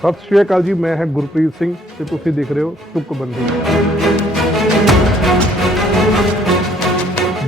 ਸਤਿ ਸ਼੍ਰੀ ਅਕਾਲ ਜੀ, ਮੈਂ ਹੈ ਗੁਰਪ੍ਰੀਤ ਸਿੰਘ ਤੇ ਤੁਸੀਂ ਦੇਖ ਰਹੇ ਹੋ ਤੁਕਬੰਦੀ।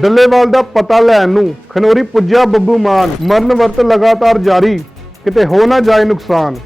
ਡੱਲੇਵਾਲ ਦਾ ਪਤਾ ਲੈਣ ਨੂੰ ਖਨੋਰੀ ਪੁੱਜਿਆ ਬੱਬੂ ਮਾਨ। ਮਰਨ ਵਰਤ ਲਗਾਤਾਰ ਜਾਰੀ, ਕਿਤੇ ਹੋ ਨਾ ਜਾਏ ਨੁਕਸਾਨ।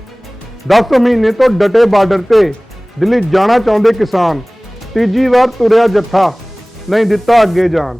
10 ਮਹੀਨੇ ਤੋਂ ਡਟੇ ਬਾਰਡਰ ਤੇ ਦਿੱਲੀ ਜਾਣਾ ਚਾਹੁੰਦੇ ਕਿਸਾਨ। ਤੀਜੀ ਵਾਰ ਤੁਰਿਆ ਜੱਥਾ, ਨਹੀਂ ਦਿੱਤਾ ਅੱਗੇ ਜਾਣ।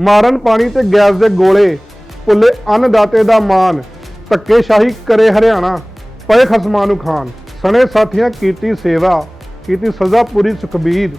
ਮਾਰਨ ਪਾਣੀ ਤੇ ਗੈਸ ਦੇ ਗੋਲੇ, ਭੁੱਲੇ ਅੰਨਦਾਤੇ ਦਾ ਮਾਨ। ਧੱਕੇਸ਼ਾਹੀ ਕਰੇ ਹਰਿਆਣਾ। ਪਏ ਖਸਮਾਂ ਨੂੰ ਖਾਨ ਸਣੇ ਸਾਥੀਆਂ, ਕੀਤੀ ਸੇਵਾ, ਕੀਤੀ ਸਜ਼ਾ ਪੂਰੀ ਸੁਖਬੀਰ।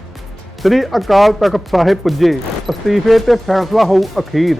ਸ੍ਰੀ ਅਕਾਲ ਤਖਤ ਸਾਹਿਬ ਪੁੱਜੇ, ਅਸਤੀਫੇ ਤੇ ਫੈਸਲਾ ਹੋਊ ਅਖੀਰ।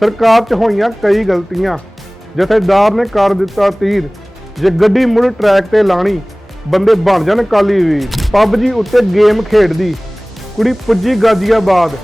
ਸਰਕਾਰ 'ਚ ਹੋਈਆਂ ਕਈ ਗਲਤੀਆਂ ਜਥੇਦਾਰ ਨੇ ਕਰ ਦਿੱਤਾ ਤੀਰ। ਜੇ ਗੱਡੀ ਮੁੜ ਟਰੈਕ ਤੇ ਲਾਣੀ, ਬੰਦੇ ਬਣ ਜਾਣ ਕਾਲੀ ਵੀਰ। ਪਬਜੀ ਉੱਤੇ ਗੇਮ ਖੇਡਦੀ, ਕੁੜੀ ਪੁੱਜੀ ਗਾਜ਼ੀਆਬਾਦ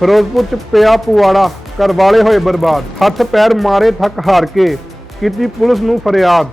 ਫਿਰੋਜ਼ਪੁਰ 'ਚ ਪਿਆ ਪੁਆੜਾ ਕਰਵਾਲੇ ਹੋਏ ਬਰਬਾਦ। ਹੱਥ ਪੈਰ ਮਾਰੇ ਥੱਕ ਹਾਰ ਕੇ, ਕੀਤੀ ਪੁਲਿਸ ਨੂੰ ਫਰਿਆਦ।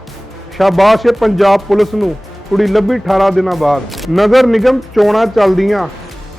ਸ਼ਾਬਾਸ਼ ਏ ਪੰਜਾਬ ਪੁਲਿਸ ਨੂੰ। ਕੁੜੀ ਲੱਭੀ 18 ਦਿਨਾਂ ਬਾਅਦ। ਨਗਰ ਨਿਗਮ ਚੋਣਾਂ ਚੱਲਦੀਆਂ।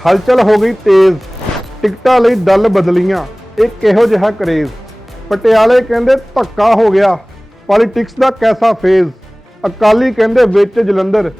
ਹਲਚਲ ਹੋ ਗਈ ਤੇਜ਼। ਟਿਕਟਾਂ ਲਈ ਦਲ ਬਦਲੀਆਂ। ਇਹ ਕਿਹੋ ਜਿਹਾ ਕਰੇਜ਼? ਪਟਿਆਲੇ ਕਹਿੰਦੇ ਧੱਕਾ ਹੋ ਗਿਆ। ਪੋਲਿਟਿਕਸ ਦਾ ਕੈਸਾ ਫੇਜ਼? ਅਕਾਲੀ ਕਹਿੰਦੇ ਵਿੱਚ ਜਲੰਧਰ।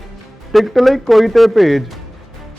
ਟਿਕਟ ਲਈ ਕੋਈ ਤੇ ਭੇਜ।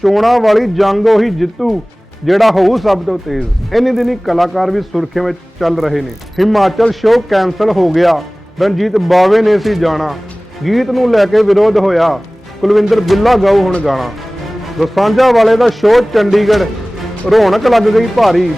ਚੋਣਾਂ ਵਾਲੀ ਜੰਗ ਉਹੀ ਜਿੱਤੂ, ਜਿਹੜਾ ਹੋਊ ਸਭ ਤੋਂ ਤੇਜ਼। ਇਨੀ ਦਿਨੀ ਕਲਾਕਾਰ ਵੀ ਸੁਰਖੀਆਂ ਵਿੱਚ ਚੱਲ ਰਹੇ ਨੇ। ਹਿਮਾਚਲ ਸ਼ੋਅ ਕੈਨਸਲ ਹੋ ਗਿਆ। ਰਣਜੀਤ ਬਾਵੇ ਨੇ ਸੀ ਜਾਣਾ। ਗੀਤ ਨੂੰ ਲੈ ਕੇ ਵਿਰੋਧ ਹੋਇਆ। ਕੁਲਵਿੰਦਰ ਬਿੱਲਾ ਗਾਉ ਹੁਣ ਗਾਣਾ। ਦਸਾਂਝਾ ਵਾਲੇ ਦਾ ਸ਼ੋਅ ਚੰਡੀਗੜ੍ਹ। ਰੌਣਕ ਲੱਗ ਗਈ ਭਾਰੀ।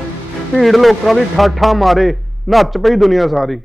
ਭੀੜ ਲੋਕਾਂ ਦੀ ਠਾਠਾ ਮਾਰੇ। ਨੱਚ ਪਈ ਦੁਨੀਆ ਸਾਰੀ।